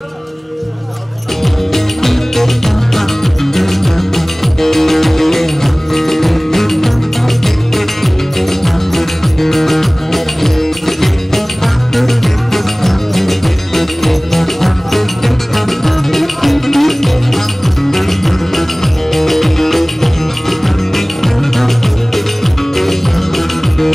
Firari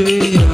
eski